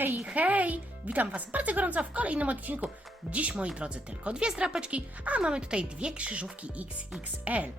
Hej, hej! Witam Was bardzo gorąco w kolejnym odcinku. Dziś, moi drodzy, tylko dwie zdrapeczki, a mamy tutaj dwie krzyżówki XXL.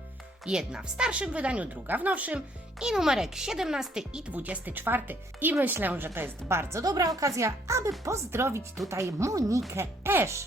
Jedna w starszym wydaniu, druga w nowszym i numerek 17 i 24. I myślę, że to jest bardzo dobra okazja, aby pozdrowić tutaj Monikę Esz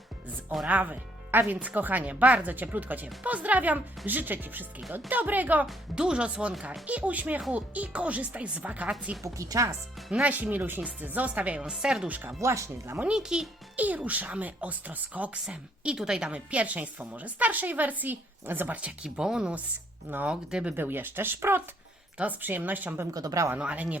z Orawy. A więc, kochanie, bardzo cieplutko Cię pozdrawiam. Życzę Ci wszystkiego dobrego, dużo słonka i uśmiechu i korzystaj z wakacji póki czas. Nasi milusińscy zostawiają serduszka właśnie dla Moniki i ruszamy ostro z koksem. I tutaj damy pierwszeństwo może starszej wersji. Zobaczcie, jaki bonus. No, gdyby był jeszcze szprot, to z przyjemnością bym go dobrała, no ale nie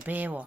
było.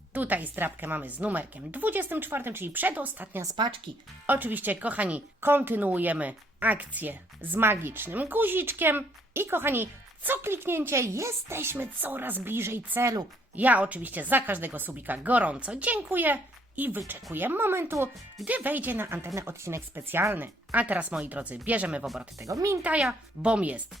Tutaj zdrabkę mamy z numerkiem 24, czyli przedostatnia z paczki. Oczywiście, kochani, kontynuujemy akcję z magicznym guziczkiem. I kochani, co kliknięcie, jesteśmy coraz bliżej celu. Ja oczywiście za każdego subika gorąco dziękuję i wyczekuję momentu, gdy wejdzie na antenę odcinek specjalny. A teraz, moi drodzy, bierzemy w obroty tego Mintaja, bo jest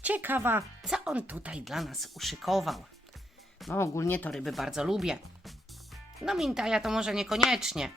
ciekawa, co on tutaj dla nas uszykował. No, ogólnie to ryby bardzo lubię. No Mintaja to może niekoniecznie.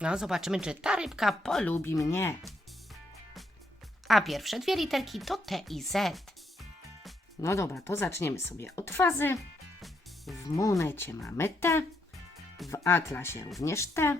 No, zobaczymy, czy ta rybka polubi mnie. A pierwsze dwie literki to T i Z. No dobra, to zaczniemy sobie od fazy. W monecie mamy T. W atlasie również T.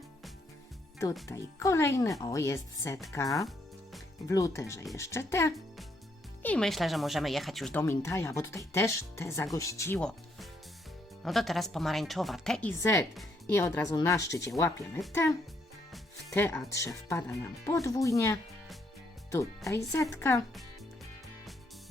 Tutaj kolejny, o jest Zetka. W luterze jeszcze T. I myślę, że możemy jechać już do Mintaja, bo tutaj też T zagościło. No to teraz pomarańczowa T i Z. I od razu na szczycie łapiemy T. W teatrze wpada nam podwójnie. Tutaj Z.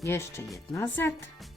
Jeszcze jedna Z.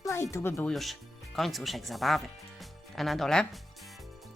No i tu by był już końcuszek zabawy. A na dole?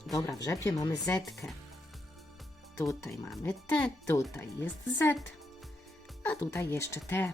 Dobra, w rzepie mamy Z. Tutaj mamy T, tutaj jest Z. A tutaj jeszcze T.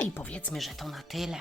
No i powiedzmy, że to na tyle.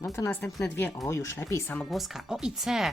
No to następne dwie. O, już lepiej samogłoska. O i C.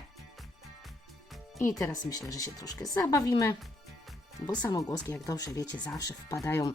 I teraz myślę, że się troszkę zabawimy, bo samogłoski, jak dobrze wiecie, zawsze wpadają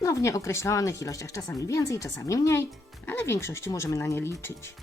no, w nieokreślonych ilościach, czasami więcej, czasami mniej, ale w większości możemy na nie liczyć.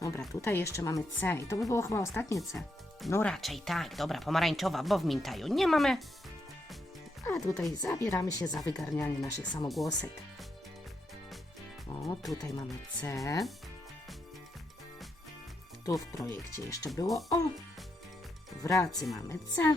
Dobra, tutaj jeszcze mamy C i to by było chyba ostatnie C. No raczej tak, dobra, pomarańczowa, bo w Mintaju nie mamy, a tutaj zabieramy się za wygarnianie naszych samogłosek. O, tutaj mamy C. Tu w projekcie jeszcze było O. W racy mamy C.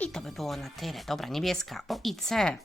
I to by było na tyle. Dobra, niebieska. O i C.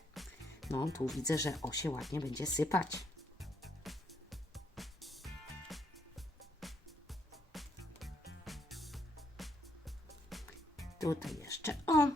No, tu widzę, że O się ładnie będzie sypać. Tutaj jeszcze O.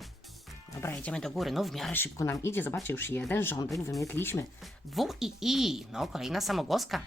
Dobra, jedziemy do góry. No w miarę szybko nam idzie. Zobaczcie, już jeden rządek wymietliśmy. W i I. No, kolejna samogłoska.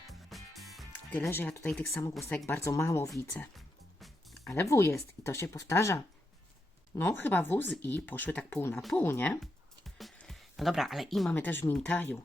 Tyle, że ja tutaj tych samogłosek bardzo mało widzę. Ale W jest i to się powtarza. No, chyba W z I poszły tak pół na pół, nie? No dobra, ale I mamy też w Mintaju.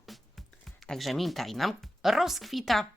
Także Mintaj nam rozkwita.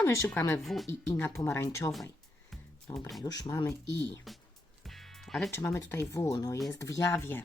A my szukamy W i I na pomarańczowej. Dobra, już mamy I. Ale czy mamy tutaj W? No jest w jawie,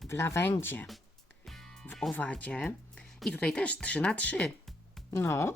w lawendzie, w owadzie i tutaj też 3 na 3. No.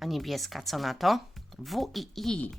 A niebieska co na to? W i I.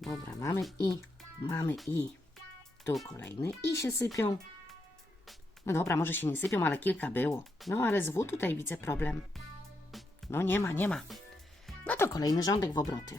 Dobra, mamy I, mamy I. Tu kolejny I się sypią. No dobra, może się nie sypią, ale kilka było. No ale z W tutaj widzę problem. No nie ma, nie ma. No to kolejny rządek w obroty.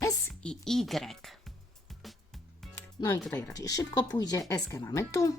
S i Y. No i tutaj raczej szybko pójdzie. Eskę mamy tu.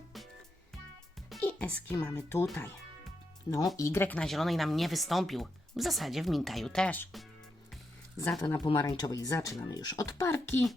I eski mamy tutaj. No, Y na zielonej nam nie wystąpił. W zasadzie w Mintaju też. Za to na pomarańczowej zaczynamy już od parki.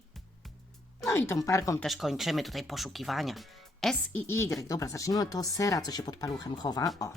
No i tą parką też kończymy tutaj poszukiwania. S i Y. Dobra, zacznijmy od sera, co się pod paluchem chowa. O.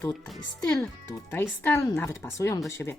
Tutaj styl, tutaj stal, nawet pasują do siebie.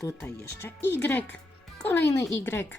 Tutaj jeszcze Y. Kolejny Y.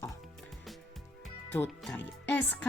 O. Tutaj SK.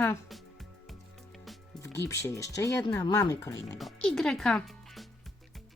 W gipsie jeszcze jedna. Mamy kolejnego Y.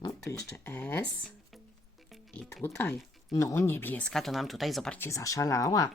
No, tu jeszcze S. I tutaj. No, niebieska to nam tutaj, zobaczcie, zaszalała.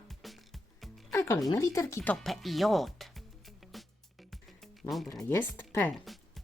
A kolejne literki to P i J. Dobra, jest P,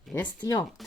jest J.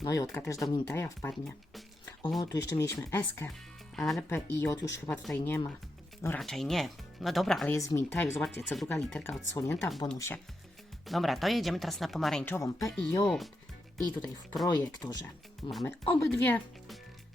No Jotka też do Mintaja wpadnie. O, tu jeszcze mieliśmy Eskę, ale P i J już chyba tutaj nie ma. No raczej nie. No dobra, ale jest w Mintaju. Zobaczcie, co druga literka odsłonięta w bonusie. Dobra, to jedziemy teraz na pomarańczową. P i J. I tutaj w projektorze mamy obydwie.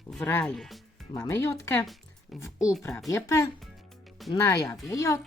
W raju mamy Jotkę. W uprawie P. Na jawie J.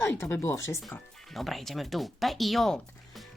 No i to by było wszystko. Dobra, jedziemy w dół. P i J.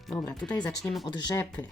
Dobra, tutaj zaczniemy od rzepy.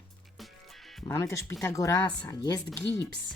Mamy też Pitagorasa, jest gips.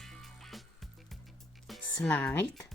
Slajd.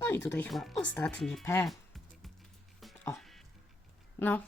No i tutaj chyba ostatnie P. O. No.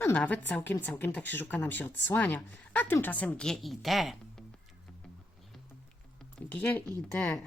No nawet całkiem, całkiem ta krzyżówka nam się odsłania. A tymczasem G i D. G i D.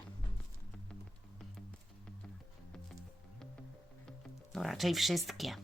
No raczej wszystkie.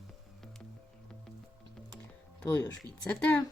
Tu już widzę D.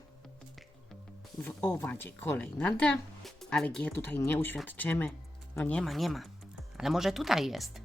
W owadzie kolejna D, ale G tutaj nie uświadczymy. No nie ma, nie ma. Ale może tutaj jest.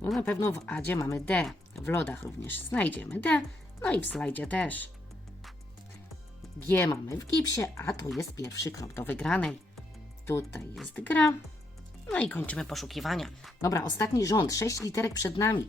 No na pewno w Adzie mamy D. W lodach również znajdziemy D. No i w slajdzie też. G mamy w gipsie, a to jest pierwszy krok do wygranej. Tutaj jest gra. No i kończymy poszukiwania. Dobra, ostatni rząd. Sześć literek przed nami.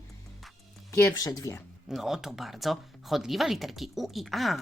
Pierwsze dwie. No to bardzo chodliwe literki U i A.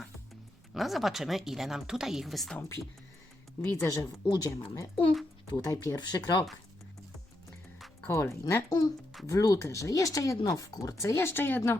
No zobaczymy, ile nam tutaj ich wystąpi. Widzę, że w udzie mamy U. Tutaj pierwszy krok. Kolejne U. W luterze jeszcze jedno, w kurce jeszcze jedno.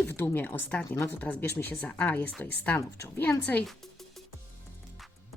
I w dumie ostatnie. No to teraz bierzmy się za A. Jest tutaj stanowczo więcej.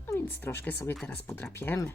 No więc troszkę sobie teraz podrapiemy.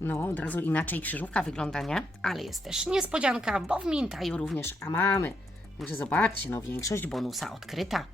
No, od razu inaczej krzyżówka wygląda, nie? Ale jest też niespodzianka, bo w Mintaju również A mamy. Także zobaczcie, no większość bonusa odkryta.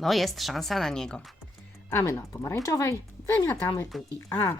No jest szansa na niego. A my na pomarańczowej wymiatamy U i A.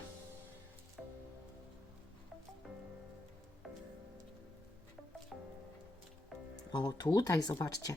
O, tutaj zobaczcie.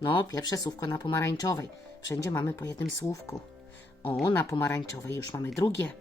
No, pierwsze słówko na pomarańczowej. Wszędzie mamy po jednym słówku. O, na pomarańczowej już mamy drugie.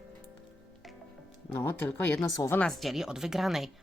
No, tylko jedno słowo nas dzieli od wygranej.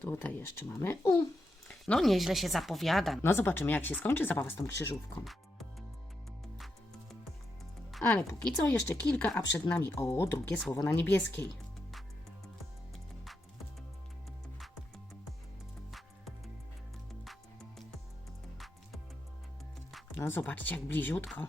Tutaj jeszcze mamy U. No, nieźle się zapowiada. No, zobaczymy, jak się skończy zabawa z tą krzyżówką. Ale póki co jeszcze kilka, a przed nami o, drugie słowo na niebieskiej. No, zobaczcie, jak bliziutko.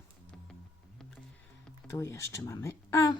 Tu jeszcze mamy A.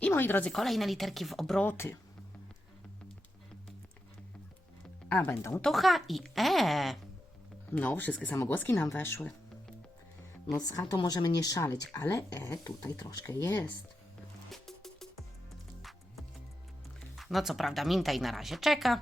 I moi drodzy, kolejne literki w obroty. A będą to H i E. No, wszystkie samogłoski nam weszły. No z H to możemy nie szaleć, ale E tutaj troszkę jest. No co prawda Mintaj na razie czeka.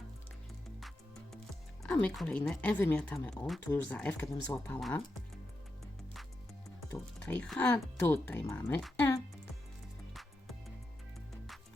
A my kolejne E wymiatamy. O, tu już za F bym złapała. Tutaj H, tutaj mamy E.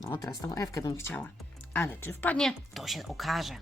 No, teraz tą F bym chciała. Ale czy wpadnie, to się okaże.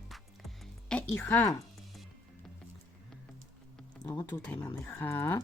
E i H. No, tutaj mamy H.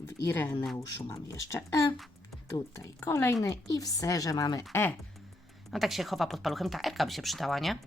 W Ireneuszu mamy jeszcze E. Tutaj kolejny i w serze mamy E. No tak się chowa pod paluchem, ta R by się przydała, nie?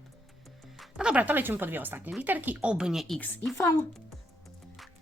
No dobra, to lecimy po dwie ostatnie literki, oby nie X i V.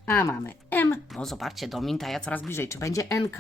A mamy M. No zobaczcie, do Mintaja coraz bliżej. Czy będzie NK?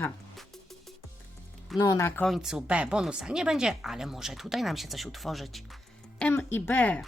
No na końcu B. Bonusa nie będzie, ale może tutaj nam się coś utworzyć. M i B.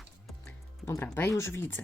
Dobra, B już widzę.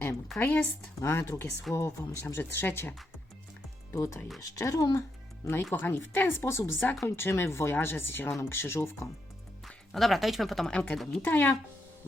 MK jest. No a drugie słowo, myślałam, że trzecie. Tutaj jeszcze rum. No i kochani, w ten sposób zakończymy w wojarze z zieloną krzyżówką. No dobra, to idźmy po tą MK do Mitaja.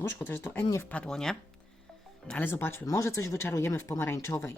Szkoda, że to N nie wpadło, nie? No ale zobaczmy, może coś wyczarujemy w pomarańczowej.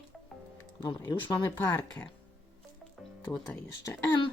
Dobra, już mamy parkę. Tutaj jeszcze M.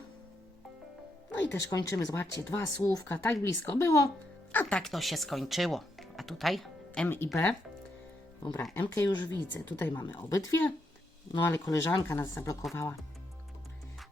No i też kończymy, zobaczcie, dwa słówka, tak blisko było, a tak to się skończyło. A tutaj M i B. Dobra, MK już widzę, tutaj mamy obydwie, no ale koleżanka nas zablokowała.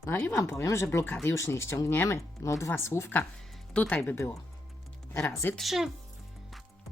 No i Wam powiem, że blokady już nie ściągniemy. No dwa słówka, tutaj by było razy trzy.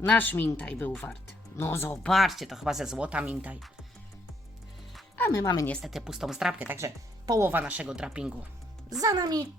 Nasz Mintaj był wart. No zobaczcie, to chyba ze złota Mintaj. A my mamy niestety pustą zdrabkę, także połowa naszego drapingu za nami.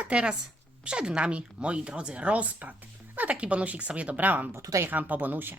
A teraz przed nami, moi drodzy, rozpad. A taki bonusik sobie dobrałam, bo tutaj jechałam po bonusie.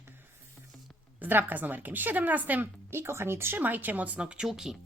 Zdrabka z numerkiem 17 i kochani, trzymajcie mocno kciuki.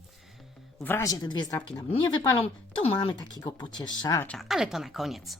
W razie te dwie zdrabki nam nie wypalą, to mamy takiego pocieszacza, ale to na koniec.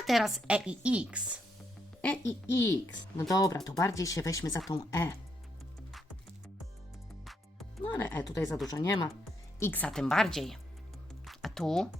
A teraz E i X. E i X. No dobra, to bardziej się weźmy za tą E. No ale E tutaj za dużo nie ma. X a tym bardziej. A tu?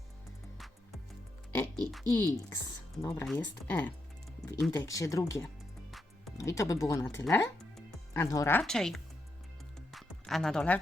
E i X. Dobra, jest E. W indeksie drugie. No i to by było na tyle? A no raczej. A na dole?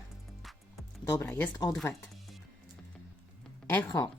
Dobra, jest odwet. Echo.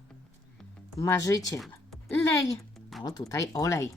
Marzyciel. Lej. O, tutaj olej.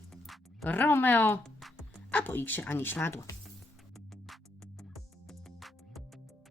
Romeo. A po X ani śladu.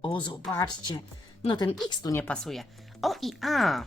O, zobaczcie. No ten X tu nie pasuje. O i A.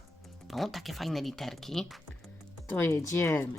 No, takie fajne literki. To jedziemy.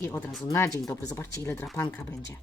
I od razu na dzień dobry. Zobaczcie, ile drapanka będzie.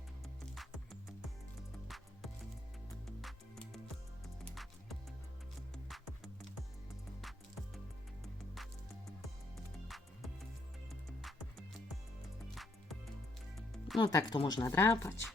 No tak to można drapać.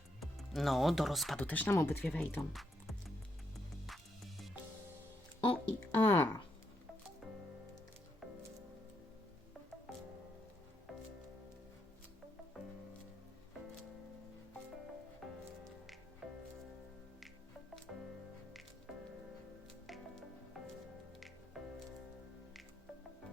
No, do rozpadu też nam obydwie wejdą. O i A.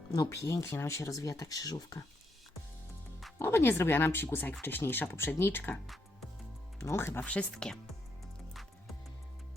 No pięknie nam się rozwija ta krzyżówka. Oby nie zrobiła nam psikusa jak wcześniejsza poprzedniczka. No, chyba wszystkie.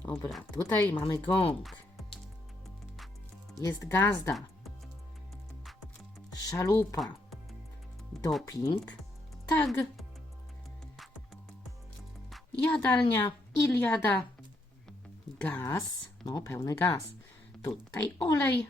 Dobra, tutaj mamy gong. Jest gazda. Szalupa. Doping. Tag. Jadalnia. Iliada. Gaz. No, pełny gaz. Tutaj olej.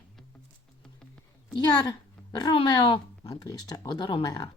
Jar. Romeo. A tu jeszcze od Romea.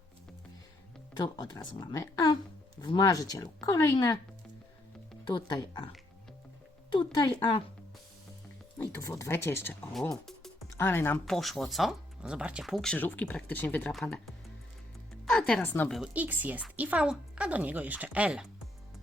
Tu od razu mamy A. W marzycielu kolejne. Tutaj A. Tutaj A. No i tu w odwecie jeszcze. O, ale nam poszło, co? No zobaczcie, pół krzyżówki praktycznie wydrapane. A teraz no był X, jest i V, a do niego jeszcze L.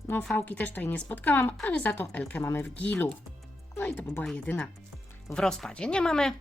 No V-ki też tutaj nie spotkałam, ale za to L-kę mamy w gilu. No i to by była jedyna. W rozpadzie nie mamy,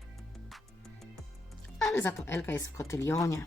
ale za to L-ka jest w kotylionie,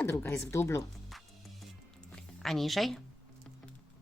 a druga jest w dublu. A niżej?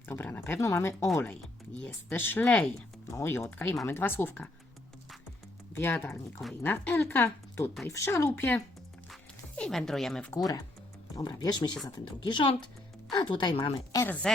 Dobra, na pewno mamy olej. Jest też lej. No, jodka i mamy dwa słówka. W jadalni kolejna Elka, tutaj w szalupie. I wędrujemy w górę. Dobra, bierzmy się za ten drugi rząd. A tutaj mamy RZ.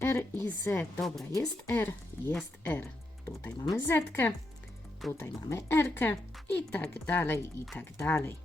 R i Z. Dobra, jest R, jest R. Tutaj mamy Z, tutaj mamy R i tak dalej, i tak dalej.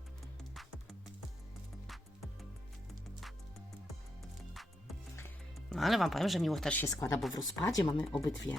No ale Wam powiem, że miło też się składa, bo w rozpadzie mamy obydwie.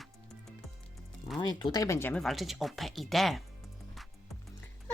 No i tutaj będziemy walczyć o P i D.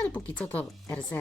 Ale póki co to RZ.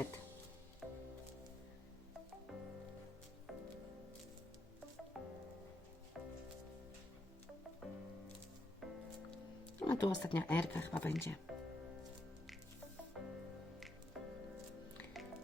No tu ostatnia R chyba będzie.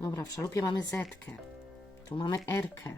Dobra, w szalupie mamy Z. -kę. Tu mamy R. -kę.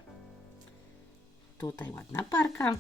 Tutaj ładna parka.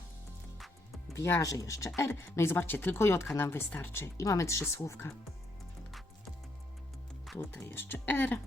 Wiarze jeszcze R. No i zobaczcie, tylko Jotka nam wystarczy. I mamy trzy słówka. Tutaj jeszcze R.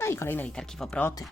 No i kolejne literki w obroty.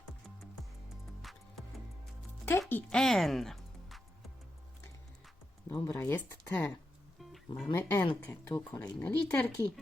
T i N. Dobra, jest T. Mamy N. Tu kolejne literki.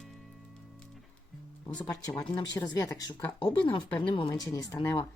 No zobaczcie, ładnie nam się rozwija ta krzyżówka. Oby nam w pewnym momencie nie stanęła.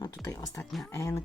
No tutaj ostatnia N.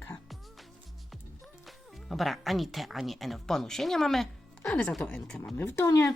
Dobra, ani T, ani N w bonusie nie mamy, ale za to N mamy w donie,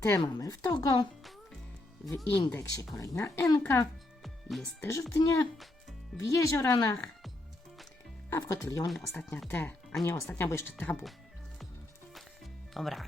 T mamy w togo, w indeksie kolejna N, jest też w dnie, w jezioranach, a w kotylionie ostatnia T, a nie ostatnia, bo jeszcze tabu. Dobra,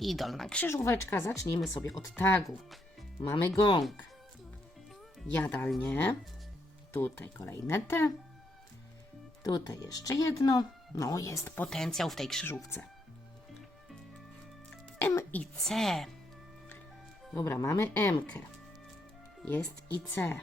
i dolna krzyżóweczka, zacznijmy sobie od tagu. Mamy gong, jadalnie, tutaj kolejne T, tutaj jeszcze jedno. No, jest potencjał w tej krzyżówce. M i C. Dobra, mamy M. -kę. Jest i C.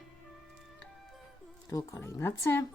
Tu kolejna C.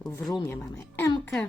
W rumie mamy M. -kę.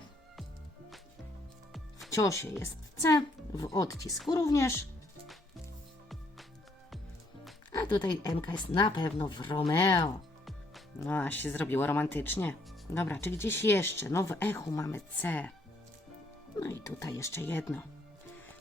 Ciosie jest C. W odcisku również. A tutaj M jest na pewno w Romeo. No, aż się zrobiło romantycznie. Dobra, czy gdzieś jeszcze? No, w echu mamy C. No i tutaj jeszcze jedno.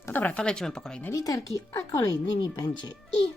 No dobra, to lecimy po kolejne literki, a kolejnymi będzie I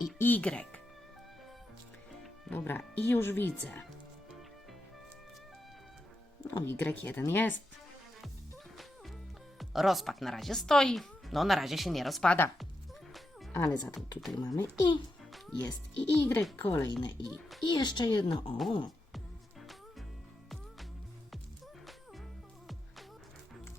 i Y. Dobra, i już widzę. No, Y1 jest. Rozpad na razie stoi. No, na razie się nie rozpada. Ale za to tutaj mamy I. Jest i Y, kolejne I. I jeszcze jedno O.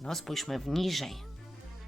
No, spójrzmy w niżej.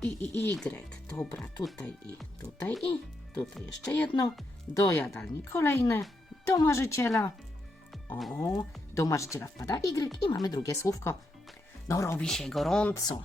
I, i, Y. Dobra, tutaj i, tutaj i, tutaj jeszcze jedno. Do jadalni kolejne. Do marzyciela. O, do marzyciela wpada Y i mamy drugie słówko. No, robi się gorąco.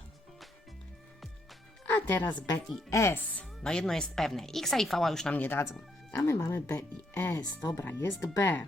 A teraz B i S. No jedno jest pewne, X i V już nam nie dadzą. A my mamy B i S. Dobra, jest B.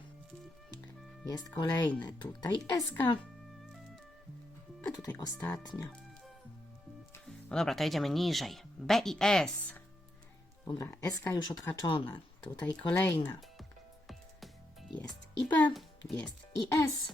Jest kolejne. Tutaj SK. A tutaj ostatnia. No dobra, to jedziemy niżej. B i S. Dobra, SK już odhaczona. Tutaj kolejna. Jest i B, jest i S.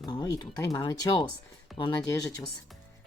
No i tutaj mamy cios. Mam nadzieję, że cios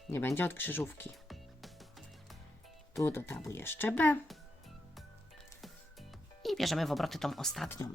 nie będzie od krzyżówki. Tu do tabu jeszcze B. I bierzemy w obroty tą ostatnią.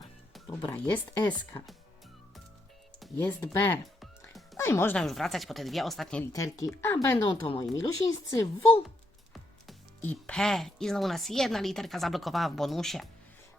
Dobra, jest SK. Jest B. No i można już wracać po te dwie ostatnie literki, a będą to moi milusińscy W i P. I znowu nas jedna literka zablokowała w bonusie.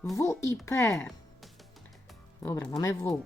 W i P. Dobra, mamy W.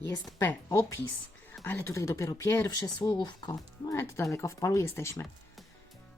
Jest P. Opis. Ale tutaj dopiero pierwsze słówko. No ale to daleko w polu jesteśmy.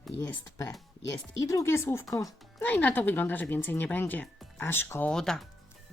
Jest P. Jest i drugie słówko. No i na to wygląda, że więcej nie będzie. A szkoda.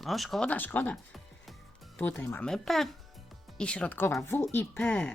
No szkoda, szkoda. Tutaj mamy P i środkowa W i P.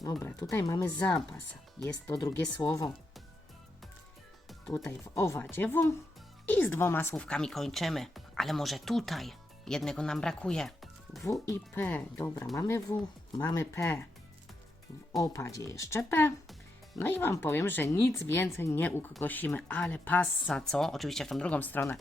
Dobra, tutaj mamy zapas. Jest to drugie słowo. Tutaj w owadzie W i z dwoma słówkami kończymy. Ale może tutaj jednego nam brakuje. W i P. Dobra, mamy W, mamy P. W opadzie jeszcze P. No i Wam powiem, że nic więcej nie ukokosimy, ale passa, co? Oczywiście w tą drugą stronę.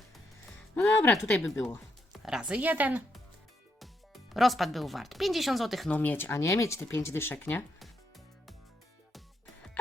No dobra, tutaj by było razy jeden. Rozpad był wart 50 zł, no mieć, a nie mieć te 5 dyszek, nie?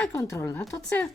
A kontrolna to C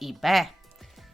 i B.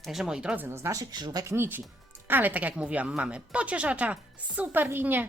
Także moi drodzy, no z naszych krzyżówek nici. Ale tak jak mówiłam, mamy pocieszacza, super linię,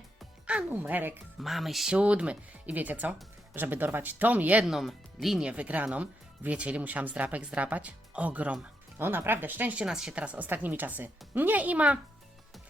a numerek mamy siódmy. I wiecie co? Żeby dorwać tą jedną linię wygraną, wiecie ile musiałam zdrapek zdrapać? Ogrom. No naprawdę, szczęście nas się teraz ostatnimi czasy nie ima.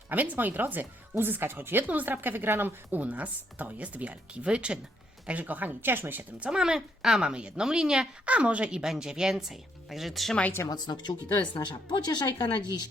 A więc, moi drodzy, uzyskać choć jedną zdrabkę wygraną u nas to jest wielki wyczyn. Także, kochani, cieszmy się tym, co mamy, a mamy jedną linię, a może i będzie więcej. Także trzymajcie mocno kciuki, to jest nasza pocieszajka na dziś.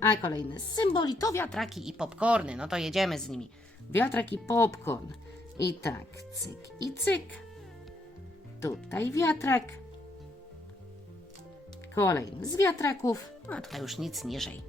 A kolejne symboli to wiatraki i popcorny, no to jedziemy z nimi. Wiatrak i popcorn. I tak, cyk i cyk. Tutaj wiatrak. Kolejny z wiatraków, a tutaj już nic niżej.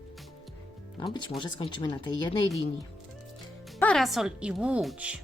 No być może skończymy na tej jednej linii. Parasol i łódź.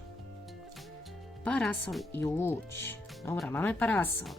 Parasol i łódź. Dobra, mamy parasol.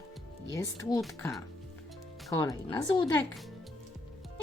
Jest łódka. Kolejna z łódek.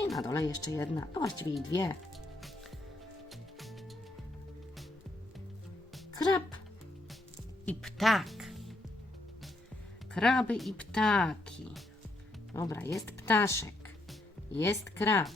I na dole jeszcze jedna, a właściwie dwie. Krab i ptak. Kraby i ptaki. Dobra, jest ptaszek. Jest krab.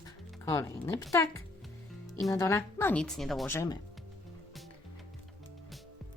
Kolejny ptak. I na dole, no nic nie dołożymy.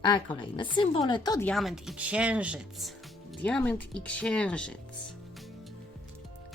A kolejne symbole to diament i księżyc. Diament i księżyc.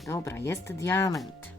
Dobra, jest diament.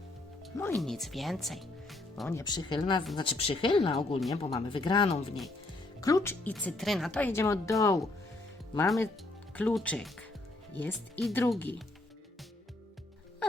No i nic więcej. No nieprzychylna, znaczy przychylna ogólnie, bo mamy wygraną w niej. Klucz i cytryna, to jedziemy od dołu. Mamy kluczyk. Jest i drugi.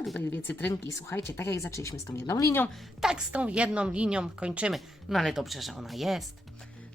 Tutaj dwie cytrynki. Słuchajcie, tak jak zaczęliśmy z tą jedną linią, tak z tą jedną linią kończymy. No ale dobrze, że ona jest.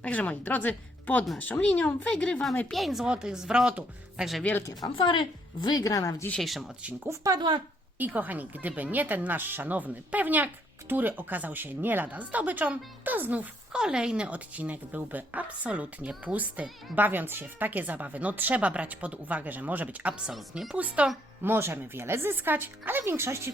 Także moi drodzy, pod naszą linią wygrywamy 5 zł zwrotu. Także wielkie fanfary wygrana w dzisiejszym odcinku wpadła. I kochani, gdyby nie ten nasz szanowny pewniak, który okazał się nie lada zdobyczą, to znów kolejny odcinek byłby absolutnie pusty. Bawiąc się w takie zabawy, no trzeba brać pod uwagę, że może być absolutnie pusto, możemy wiele zyskać, ale w większości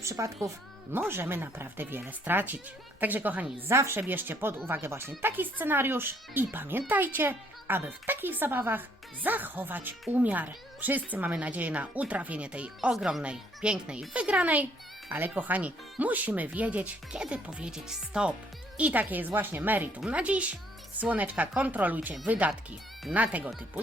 przypadków możemy naprawdę wiele stracić. Także kochani, zawsze bierzcie pod uwagę właśnie taki scenariusz i pamiętajcie, aby w takich zabawach zachować umiar. Wszyscy mamy nadzieję na utrafienie tej ogromnej, pięknej wygranej, ale kochani, musimy wiedzieć, kiedy powiedzieć stop. I takie jest właśnie meritum na dziś. Słoneczka, kontrolujcie wydatki na tego typu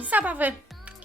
zabawy.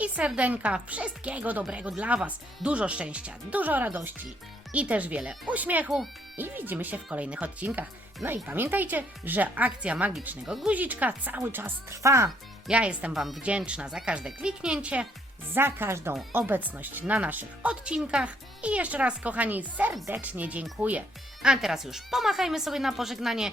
I serdeńka, wszystkiego dobrego dla Was. Dużo szczęścia, dużo radości i też wiele uśmiechu. I widzimy się w kolejnych odcinkach. No i pamiętajcie, że akcja magicznego guziczka cały czas trwa. Ja jestem Wam wdzięczna za każde kliknięcie, za każdą obecność na naszych odcinkach. I jeszcze raz, kochani, serdecznie dziękuję. A teraz już pomachajmy sobie na pożegnanie.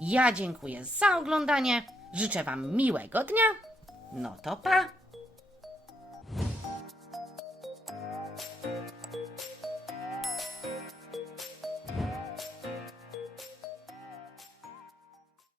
Ja dziękuję za oglądanie. Życzę Wam miłego dnia. No to pa!